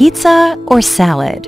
Pizza or salad?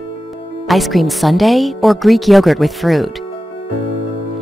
Ice cream sundae or Greek yogurt with fruit?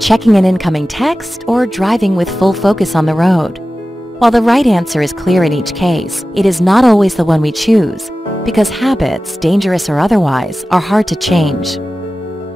Checking an incoming text or driving with full focus on the road? While the right answer is clear in each case, it is not always the one we choose because habits, dangerous or otherwise, are hard to change.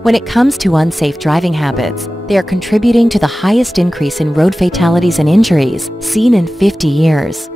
When it comes to unsafe driving habits, they are contributing to the highest increase in road fatalities and injuries seen in 50 years.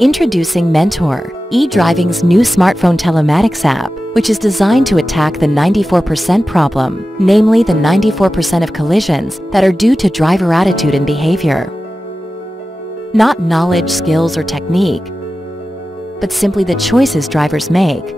Introducing Mentor, eDriving's new smartphone telematics app, which is designed to attack the 94% problem, namely the 94% of collisions that are due to driver attitude and behavior. Not knowledge, skills, or technique, but simply the choices drivers make,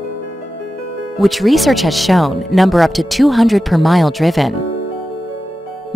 which research has shown number up to 200 per mile driven.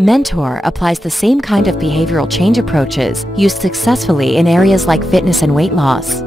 Mentor applies the same kind of behavioral change approaches used successfully in areas like fitness and weight loss.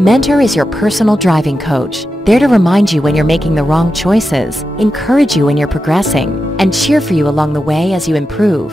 Mentor is your personal driving coach, there to remind you when you're making the wrong choices, encourage you when you're progressing, and cheer for you along the way as you improve.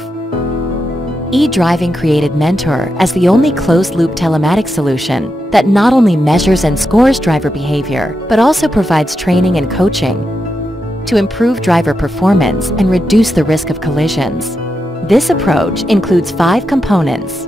eDriving created Mentor as the only closed-loop telematics solution that not only measures and scores driver behavior, but also provides training and coaching to improve driver performance and reduce the risk of collisions. This approach includes five components.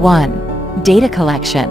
1. Data collection.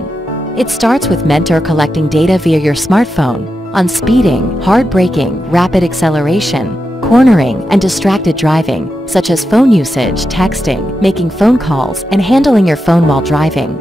It starts with Mentor collecting data via your smartphone on speeding, hard braking, rapid acceleration, cornering, and distracted driving, such as phone usage, texting, making phone calls, and handling your phone while driving.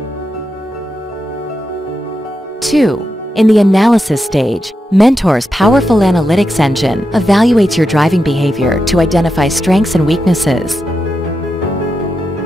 2. In the analysis stage, Mentor's powerful analytics engine evaluates your driving behavior to identify strengths and weaknesses.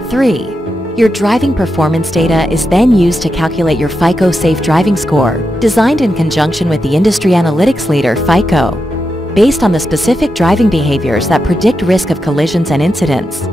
3. Your driving performance data is then used to calculate your FICO Safe Driving Score, designed in conjunction with the industry analytics leader FICO, based on the specific driving behaviors that predict risk of collisions and incidents.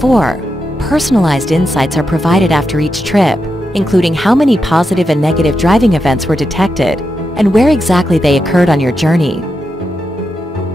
4. Personalized insights are provided after each trip, including how many positive and negative driving events were detected and where exactly they occurred on your journey.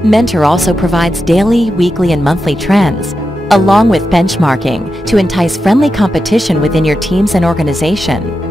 Mentor also provides daily, weekly, and monthly trends, along with benchmarking to entice friendly competition within your teams and organization.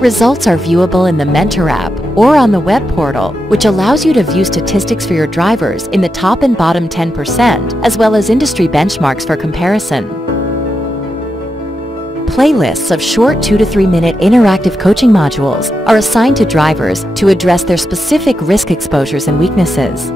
Results are viewable in the Mentor app or on the web portal, which allows you to view statistics for your drivers in the top and bottom 10%, as well as industry benchmarks for comparison. Playlists of short 2 to 3 minute interactive coaching modules are assigned to drivers to address their specific risk exposures and weaknesses.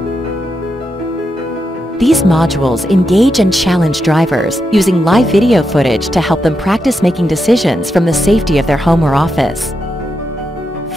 These modules engage and challenge drivers using live video footage to help them practice making decisions from the safety of their home or office.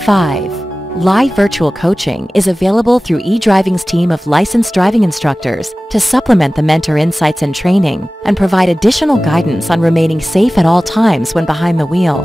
5. Live virtual coaching is available through eDriving's team of licensed driving instructors to supplement the mentor insights and training and provide additional guidance on remaining safe at all times when behind the wheel.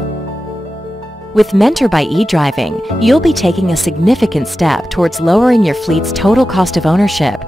With Mentor by eDriving, you'll be taking a significant step towards lowering your fleet's total cost of ownership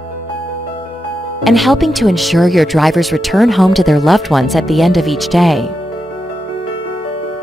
and helping to ensure your drivers return home to their loved ones at the end of each day.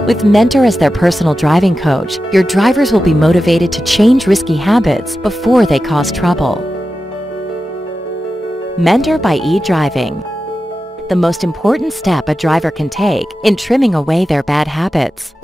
With Mentor as their personal driving coach, your drivers will be motivated to change risky habits before they cause trouble. Mentor by eDriving. The most important step a driver can take in trimming away their bad habits.